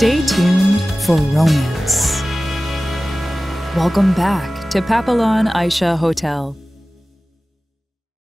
Stay tuned for romance. Welcome back to Papillon Aisha Hotel.